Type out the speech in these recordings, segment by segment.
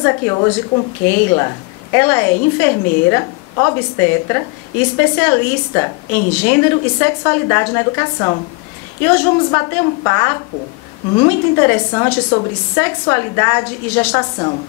Estamos aqui hoje com Keila. Ela é enfermeira, obstetra e especialista em gênero e sexualidade na educação. E hoje vamos bater um papo muito interessante sobre sexualidade e gestação.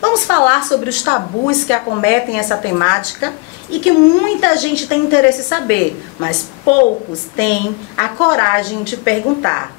Vamos falar sobre os tabus que acometem essa temática e que muita gente tem interesse em saber, mas poucos têm a coragem de perguntar.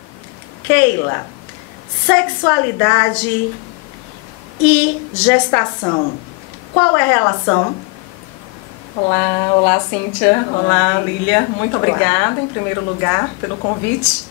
Keila, sexualidade e gestação, qual é a relação? Olá, olá Cíntia, olá, olá Lília, muito obrigada em primeiro lugar pelo convite.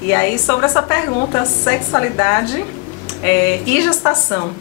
E aí sobre essa pergunta, sexualidade é, e gestação.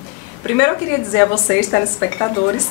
Primeiro eu queria dizer a vocês, telespectadores,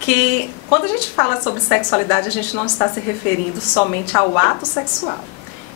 que quando a gente fala sobre sexualidade, a gente não está se referindo somente ao ato sexual.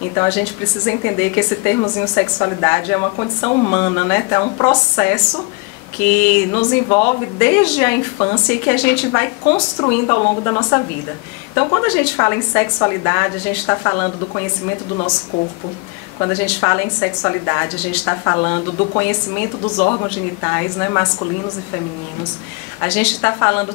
Então a gente precisa entender que esse termozinho sexualidade é uma condição humana, né? É um processo que nos envolve desde a infância e que a gente vai construindo ao longo da nossa vida. Então, quando a gente fala em sexualidade, a gente está falando do conhecimento do nosso corpo, quando a gente fala em sexualidade, a gente está falando do conhecimento dos órgãos genitais, né, masculinos e femininos. A gente está falando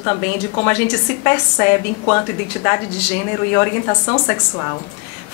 também de como a gente se percebe enquanto identidade de gênero e orientação sexual.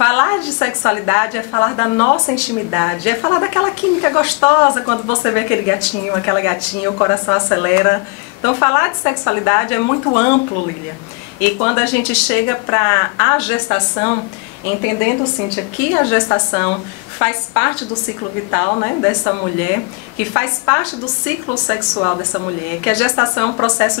Falar de sexualidade é falar da nossa intimidade, é falar daquela química gostosa quando você vê aquele gatinho, aquela gatinha, o coração acelera. Então, falar de sexualidade é muito amplo, Lilia. E quando a gente chega para a gestação, entendendo, Cíntia, que a gestação faz parte do ciclo vital né, dessa mulher, que faz parte do ciclo sexual dessa mulher, que a gestação é um processo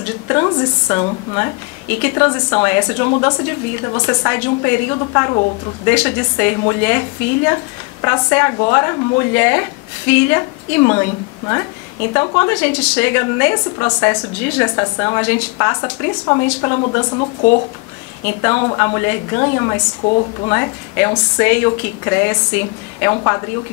de transição, né? E que transição é essa? De uma mudança de vida. Você sai de um período para o outro, deixa de ser mulher, filha, para ser agora mulher, filha e mãe, né? Então, quando a gente chega nesse processo de gestação, a gente passa principalmente pela mudança no corpo, então a mulher ganha mais corpo, né? É um seio que cresce, é um quadril que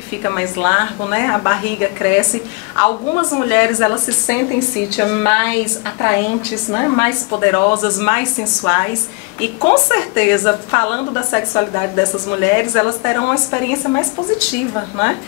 fica mais largo, né? A barriga cresce. Algumas mulheres elas se sentem Cíntia mais atraentes, né? Mais poderosas, mais sensuais e com certeza, falando da sexualidade dessas mulheres, elas terão uma experiência mais positiva, né?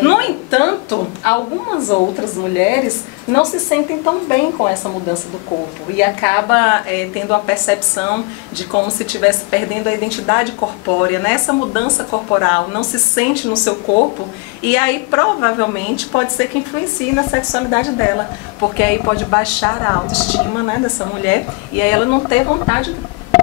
No entanto, algumas outras mulheres não se sentem tão bem com essa mudança do corpo e acaba é, tendo a percepção de como se estivesse perdendo a identidade corpórea, né? mudança corporal, não se sente no seu corpo e aí provavelmente pode ser que influencie na sexualidade dela, porque aí pode baixar a autoestima né, dessa mulher e aí ela não ter vontade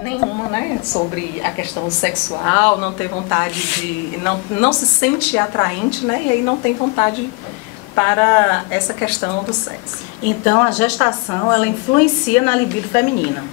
nenhuma, né, sobre a questão sexual, não ter vontade de, não, não se sente atraente, né, e aí não tem vontade para essa questão do sexo. Então a gestação ela influencia na libido feminina.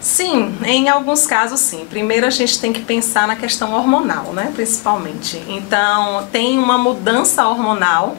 Sim, em alguns casos sim. Primeiro a gente tem que pensar na questão hormonal, né, principalmente. Então tem uma mudança hormonal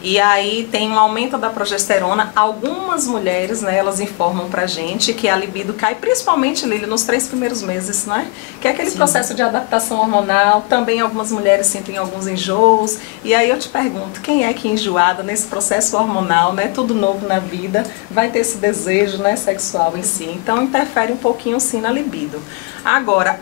e aí tem um aumento da progesterona. Algumas mulheres, né, elas informam pra gente que a libido cai, principalmente, Lili, nos três primeiros meses, né? Que é aquele Sim. processo de adaptação hormonal. Também algumas mulheres sentem alguns enjoos. E aí eu te pergunto, quem é que enjoada nesse processo hormonal, né? Tudo novo na vida, vai ter esse desejo, né, sexual em si. Então interfere um pouquinho sim na libido. Agora,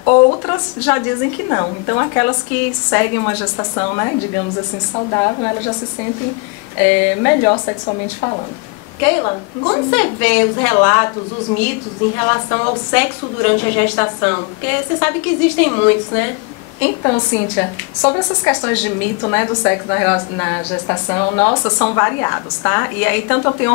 outras já dizem que não. Então, aquelas que seguem uma gestação, né, digamos assim, saudável, elas já se sentem é, melhor sexualmente falando. Keila, quando Sim. você vê os relatos, os mitos em relação ao sexo durante a gestação, porque você sabe que existem muitos, né? Então, Cíntia, sobre essas questões de mito, né, do sexo na, na, gestação, nossa, são variados, tá? E aí, tanto eu tenho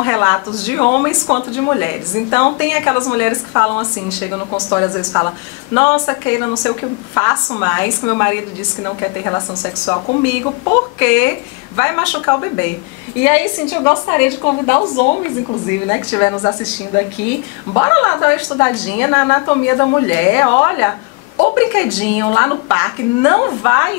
relatos de homens quanto de mulheres. Então, tem aquelas mulheres que falam assim, chegam no consultório, às vezes falam, nossa, Keila, não sei o que eu faço mais, que meu marido disse que não quer ter relação sexual comigo, porque vai machucar o bebê. E aí, Cintia, eu gostaria de convidar os homens, inclusive, né, que estiver nos assistindo aqui, bora lá dar uma estudadinha na anatomia da mulher, olha o brinquedinho lá no parque não vai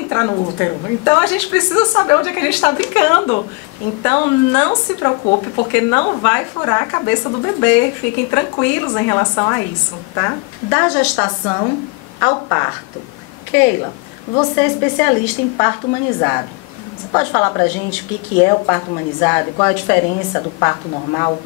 entrar no útero. Então a gente precisa saber onde é que a gente está brincando. Então não se preocupe, porque não vai furar a cabeça do bebê. Fiquem tranquilos em relação a isso, tá? Da gestação ao parto. Keila, você é especialista em parto humanizado. Você pode falar pra gente o que, que é o parto humanizado e qual é a diferença do parto normal?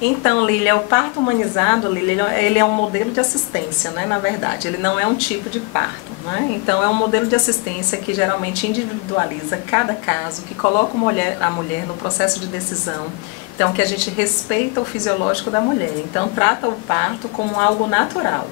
Então, Lília, o parto humanizado, Lília, ele é um modelo de assistência, né, na verdade. Ele não é um tipo de parto, né? Então, é um modelo de assistência que geralmente individualiza cada caso, que coloca a a mulher no processo de decisão, Então, que a gente respeita o fisiológico da mulher. Então, trata o parto como algo natural.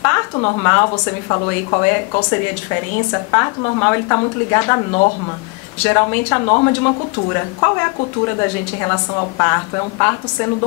Parto normal, você me falou aí qual, é, qual seria a diferença. Parto normal, ele está muito ligado à norma. Geralmente a norma de uma cultura. Qual é a cultura da gente em relação ao parto? É um parto sendo,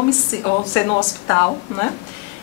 ou sendo hospital, né?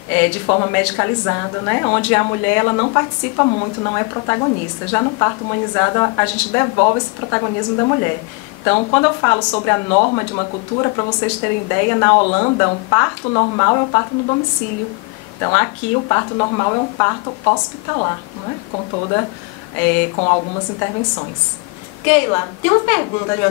É, de forma medicalizada, né? onde a mulher ela não participa muito, não é protagonista. Já no parto humanizado, a gente devolve esse protagonismo da mulher. Então, quando eu falo sobre a norma de uma cultura, para vocês terem ideia, na Holanda, um parto normal é o parto no domicílio. Então, aqui o parto normal é um parto hospitalar, né? com toda, é, com algumas intervenções. Keila, tem uma pergunta de uma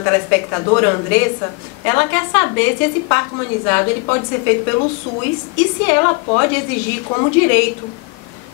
telespectadora, Andressa. Ela quer saber se esse parto humanizado ele pode ser feito pelo SUS e se ela pode exigir como direito.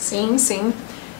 Sim, sim.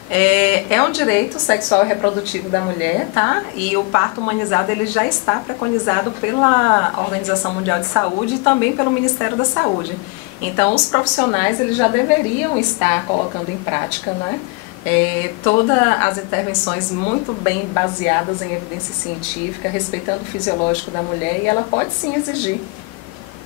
É, é um direito sexual e reprodutivo da mulher, tá? E o parto humanizado ele já está preconizado pela Organização Mundial de Saúde e também pelo Ministério da Saúde. Então, os profissionais eles já deveriam estar colocando em prática, né? É, todas as intervenções muito bem baseadas em evidência científica, respeitando o fisiológico da mulher, e ela pode sim exigir.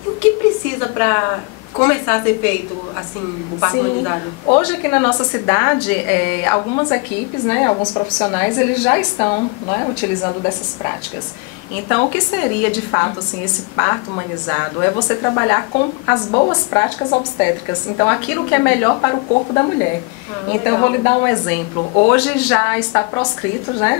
E o que precisa para começar a ser feito assim o parto humanizado? Hoje aqui na nossa cidade, é, algumas equipes, né, alguns profissionais, eles já estão né, utilizando dessas práticas. Então, o que seria de fato assim esse parto humanizado é você trabalhar com as boas práticas obstétricas. Então, aquilo que é melhor para o corpo da mulher. Ah, então, eu vou lhe dar um exemplo. Hoje já está proscrito, né?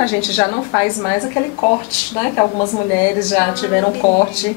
A gente já não faz mais aquele corte, né? Que algumas mulheres já ah, tiveram corte é,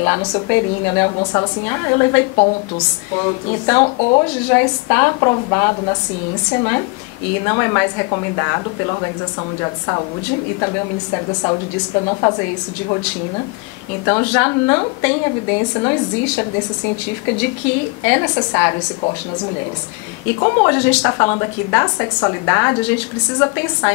lá no seu períneo, né? Alguns falam assim, ah, eu levei pontos. pontos. Então, hoje já está aprovado na ciência, né? E não é mais recomendado pela Organização Mundial de Saúde e também o Ministério da Saúde diz para não fazer isso de rotina. Então, já não tem evidência, não existe evidência científica de que é necessário esse corte nas mulheres. E como hoje a gente está falando aqui da sexualidade, a gente precisa pensar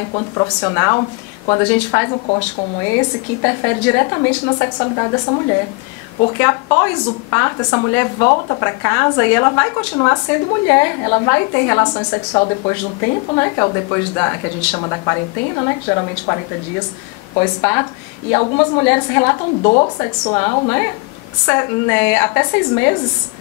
enquanto profissional quando a gente faz um corte como esse que interfere diretamente na sexualidade dessa mulher. Porque após o parto, essa mulher volta para casa e ela vai continuar sendo mulher. Ela vai ter relações sexuais depois de um tempo, né? Que é o depois da que a gente chama da quarentena, né? Que geralmente 40 dias pós-parto. E algumas mulheres relatam dor sexual, né? Se, né? Até seis meses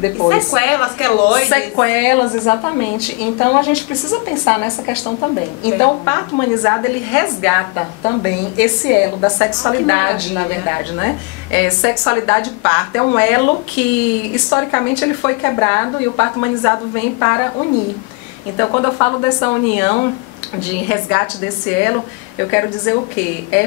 depois. E sequelas, queloides. Sequelas, exatamente. Então a gente precisa pensar nessa questão também. Então o parto humanizado ele resgata também esse elo da sexualidade, na verdade, né? É, sexualidade parto é um elo que historicamente ele foi quebrado e o parto humanizado vem para unir. Então quando eu falo dessa união de resgate desse elo, eu quero dizer o quê? É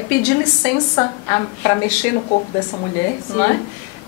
pedir licença para mexer no corpo dessa mulher, Sim. não é?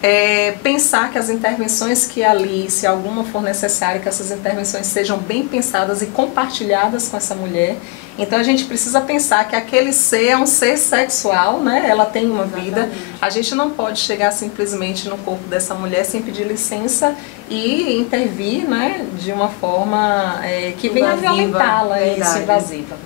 É, pensar que as intervenções que ali, se alguma for necessária, que essas intervenções sejam bem pensadas e compartilhadas com essa mulher. Então a gente precisa pensar que aquele ser é um ser sexual, né? Ela tem uma Exatamente. vida. A gente não pode chegar simplesmente no corpo dessa mulher sem pedir licença e intervir, né? De uma forma é, que venha violentá-la, isso invasiva.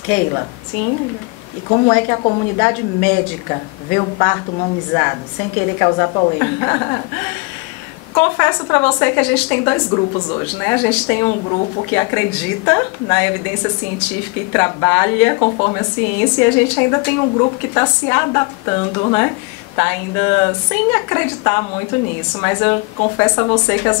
Keila. Sim. E como é que a comunidade médica vê o parto humanizado, sem querer causar polêmica? Confesso para você que a gente tem dois grupos hoje, né? A gente tem um grupo que acredita na evidência científica e trabalha conforme a ciência, e a gente ainda tem um grupo que está se adaptando, né? Está ainda sem acreditar muito nisso, mas eu confesso a você que as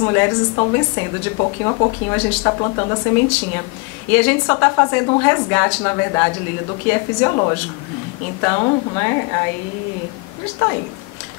mulheres estão vencendo, de pouquinho a pouquinho a gente está plantando a sementinha. E a gente só está fazendo um resgate, na verdade, Lília, do que é fisiológico. Uhum. Então, né, aí a gente está indo.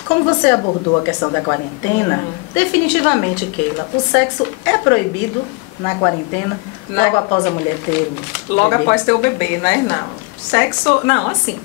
Como você abordou a questão da quarentena, uhum. definitivamente, Keila, o sexo é proibido na quarentena, na... logo após a mulher ter o Logo bebê. após ter o bebê, né? Não. Sexo, não, assim.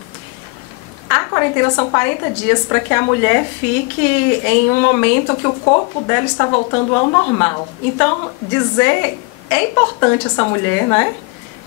A quarentena são 40 dias para que a mulher fique em um momento que o corpo dela está voltando ao normal. Então, dizer é importante essa mulher, né?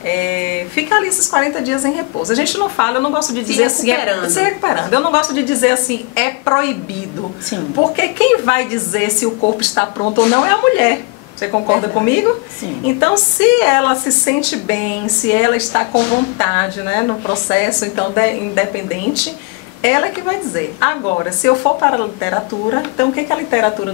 É, fica ali esses 40 dias em repouso. A gente não fala, eu não gosto de dizer se recuperando. assim. É, se recuperando. Eu não gosto de dizer assim, é proibido. Sim. Porque quem vai dizer se o corpo está pronto ou não é a mulher. Você concorda Verdade. comigo? Sim. Então, se ela se sente bem, se ela está com vontade né, no processo, então, de, independente, ela é que vai dizer. Agora, se eu for para a literatura, então o que, que a literatura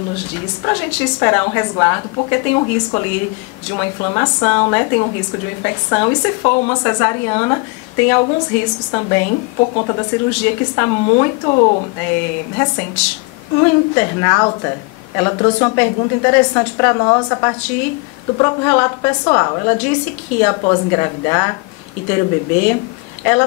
nos diz? Para a gente esperar um resguardo, porque tem um risco ali de uma inflamação, né? tem um risco de uma infecção, e se for uma cesariana, tem alguns riscos também por conta da cirurgia que está muito é, recente. uma internauta, ela trouxe uma pergunta interessante para nós a partir do próprio relato pessoal. Ela disse que após engravidar e ter o bebê, ela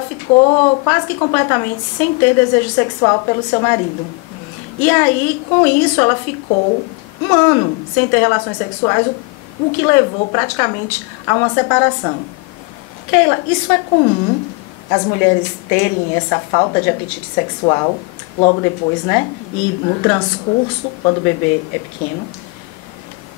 ficou quase que completamente sem ter desejo sexual pelo seu marido. E aí, com isso, ela ficou um ano sem ter relações sexuais, o, que levou praticamente a uma separação. Keila, isso é comum as mulheres terem essa falta de apetite sexual logo depois, né? E no transcurso, quando o bebê é pequeno.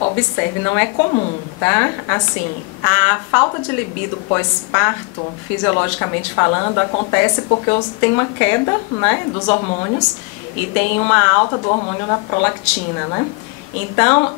Observe, não é comum, tá? Assim, a falta de libido pós-parto, fisiologicamente falando, acontece porque tem uma queda, né, dos hormônios e tem uma alta do hormônio na prolactina, né? Então,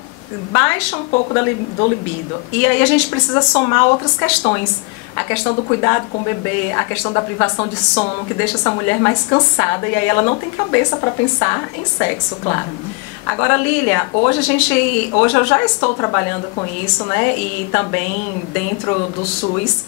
baixa um pouco do libido. E aí a gente precisa somar outras questões a questão do cuidado com o bebê, a questão da privação de sono, que deixa essa mulher mais cansada e aí ela não tem cabeça para pensar em sexo, claro. Uhum. Agora, Lília, hoje a gente, hoje eu já estou trabalhando com isso, né? E também dentro do SUS,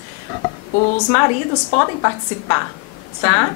os maridos podem participar, tá?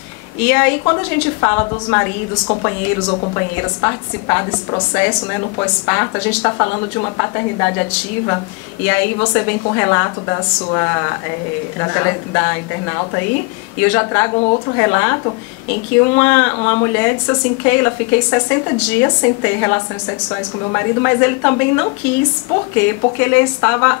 E aí, quando a gente fala dos maridos, companheiros ou companheiras participar desse processo, né, no pós-parto, a gente está falando de uma paternidade ativa. E aí você vem com o relato da sua é, da, tele, da internauta aí, e eu já trago um outro relato em que uma, uma mulher disse assim, Keila, fiquei 60 dias sem ter relações sexuais com meu marido, mas ele também não quis. Por quê? Porque ele estava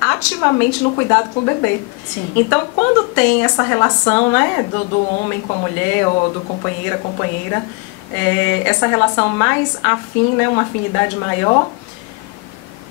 ativamente no cuidado com o bebê. Sim. Então, quando tem essa relação né, do, do homem com a mulher, ou do companheiro a companheira, é, essa relação mais afim, né, uma afinidade maior,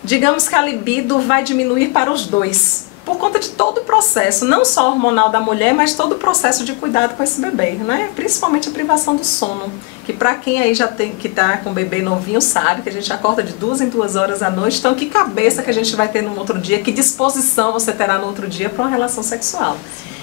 digamos que a libido vai diminuir para os dois por conta de todo o processo, não só hormonal da mulher, mas todo o processo de cuidado com esse bebê, né? Principalmente a privação do sono, que para quem aí já tem que tá com bebê novinho sabe que a gente acorda de duas em duas horas à noite, então que cabeça que a gente vai ter no outro dia, que disposição você terá no outro dia para uma relação sexual.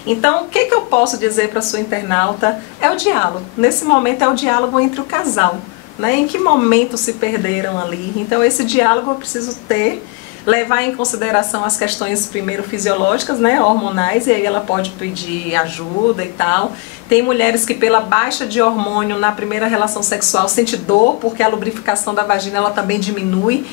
Então, o que, que eu posso dizer para sua internauta? É o diálogo. Nesse momento é o diálogo entre o casal. Né? Em que momento se perderam ali? Então, esse diálogo eu preciso ter levar em consideração as questões primeiro fisiológicas, né, hormonais, e aí ela pode pedir ajuda e tal. Tem mulheres que pela baixa de hormônio na primeira relação sexual sente dor, porque a lubrificação da vagina ela também diminui.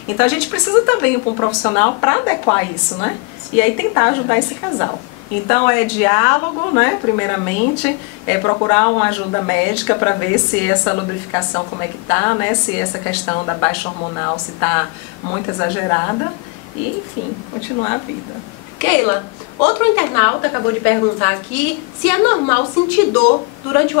Então a gente precisa também ir para um profissional para adequar isso, né? E aí tentar ajudar esse casal. Então é diálogo, né? Primeiramente, é procurar uma ajuda médica para ver se essa lubrificação como é que tá, né? Se essa questão da baixa hormonal se está muito exagerada e, enfim, continuar a vida. Keila, outro internauta acabou de perguntar aqui se é normal sentir dor durante o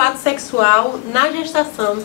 ato sexual na gestação.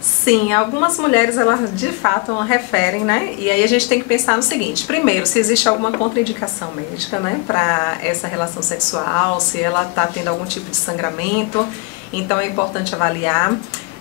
Sim, algumas mulheres elas de fato referem, né? E aí a gente tem que pensar no seguinte: primeiro, se existe alguma contraindicação médica, né, para essa relação sexual, se ela está tendo algum tipo de sangramento, então é importante avaliar.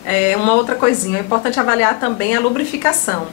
É, uma outra coisinha, é importante avaliar também a lubrificação.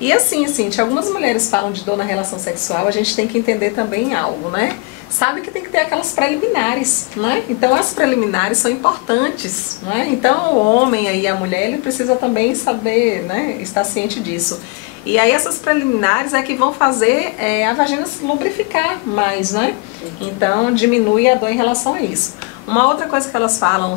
E assim, assim, algumas mulheres falam de dor na relação sexual, a gente tem que entender também algo, né? Sabe que tem que ter aquelas preliminares, né? Então as preliminares são importantes, né? Então o homem aí, a mulher, ele precisa também saber, né? Estar ciente disso. E aí essas preliminares é que vão fazer é, a vagina se lubrificar mais, né? Então diminui a dor em relação a isso. Uma outra coisa que elas falam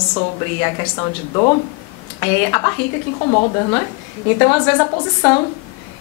sobre a questão de dor é a barriga que incomoda, né? Então às vezes a posição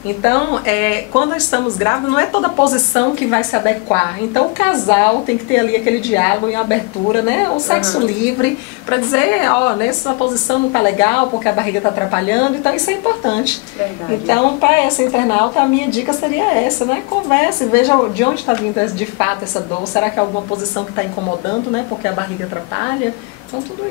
então, é, quando estamos grávidos, não é toda posição que vai se adequar. Então, o casal tem que ter ali aquele diálogo em abertura, né? O sexo uhum. livre, para dizer, ó, nessa posição não tá legal porque a barriga tá atrapalhando. Então, isso é importante. Verdade. Então, para essa internauta, a minha dica seria essa, né? Converse, veja de onde está vindo de fato essa dor. Será que é alguma posição que está incomodando, né? Porque a barriga atrapalha. Então, tudo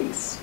isso.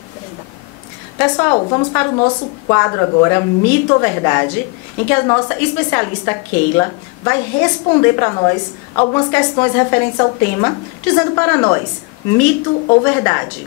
Pessoal, vamos para o nosso quadro agora, Mito ou Verdade, em que a nossa especialista Keila vai responder para nós algumas questões referentes ao tema, dizendo para nós, mito ou verdade.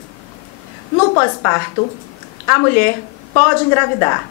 No pós-parto, a mulher pode engravidar.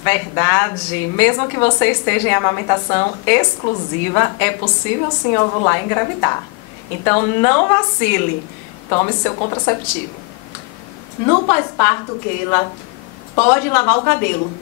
Verdade. Mesmo que você esteja em amamentação exclusiva, é possível sim ovular e engravidar. Então não vacile. Tome seu contraceptivo. No pós-parto, Keila, pode lavar o cabelo.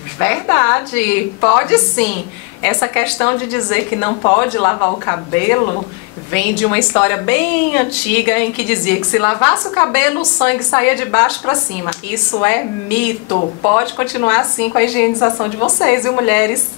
Verdade, pode sim. Essa questão de dizer que não pode lavar o cabelo vem de uma história bem antiga em que dizia que se lavasse o cabelo, o sangue saía de baixo para cima. Isso é mito. Pode continuar assim com a higienização de vocês, viu, mulheres?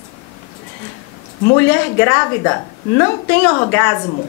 Mulher grávida não tem orgasmo.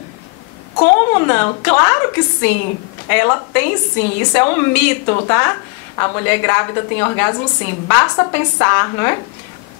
Como não? Claro que sim. Ela tem sim. Isso é um mito, tá? A mulher grávida tem orgasmo sim. Basta pensar, não é?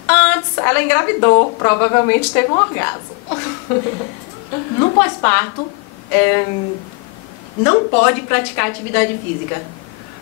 Antes ela engravidou, provavelmente teve um orgasmo. No pós-parto, é, não pode praticar atividade física.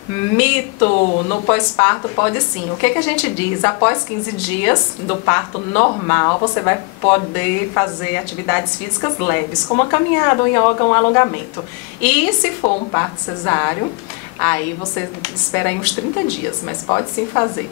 Mito, no pós-parto pode sim. O que, que a gente diz? Após 15 dias do parto normal, você vai poder fazer atividades físicas leves, como a caminhada, um yoga, um alongamento. E se for um parto cesáreo, aí você espera aí uns 30 dias, mas pode sim fazer.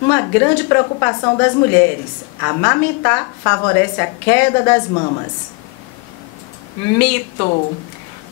Uma grande preocupação das mulheres: amamentar favorece a queda das mamas. Mito.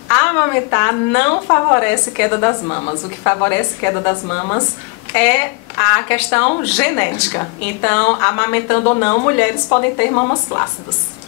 Amamentar não favorece queda das mamas. O que favorece queda das mamas é a questão genética. Então, amamentando ou não, mulheres podem ter mamas flácidas.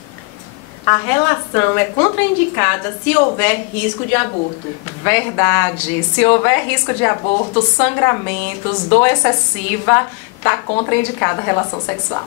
A relação é contraindicada se houver risco de aborto. Verdade. Se houver risco de aborto, sangramentos, dor excessiva, está contraindicada a relação sexual.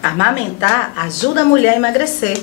Amamentar ajuda a mulher a emagrecer.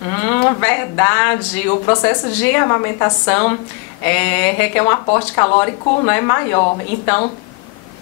Hum, verdade. O processo de amamentação é, requer um aporte calórico né, maior, então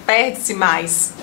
perde-se mais.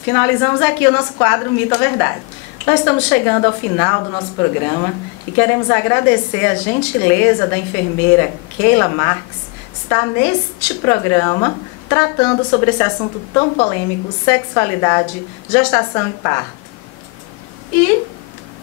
Finalizamos aqui o nosso quadro Mito ou Verdade. Nós estamos chegando ao final do nosso programa e queremos agradecer a gentileza da enfermeira Keila Marques estar neste programa tratando sobre esse assunto tão polêmico, sexualidade, gestação e parto. E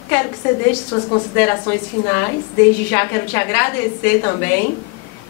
quero que você deixe suas considerações finais. Desde já quero te agradecer também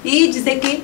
e dizer que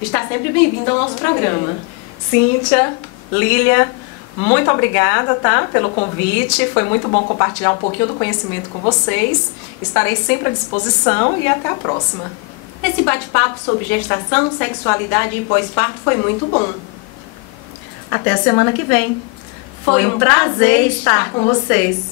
está sempre bem-vindo ao nosso programa. Cíntia, Lília, muito obrigada, tá, pelo convite. Foi muito bom compartilhar um pouquinho do conhecimento com vocês. Estarei sempre à disposição e até a próxima. Esse bate-papo sobre gestação, sexualidade e pós-parto foi muito bom. Até a semana que vem. Foi um prazer estar com vocês.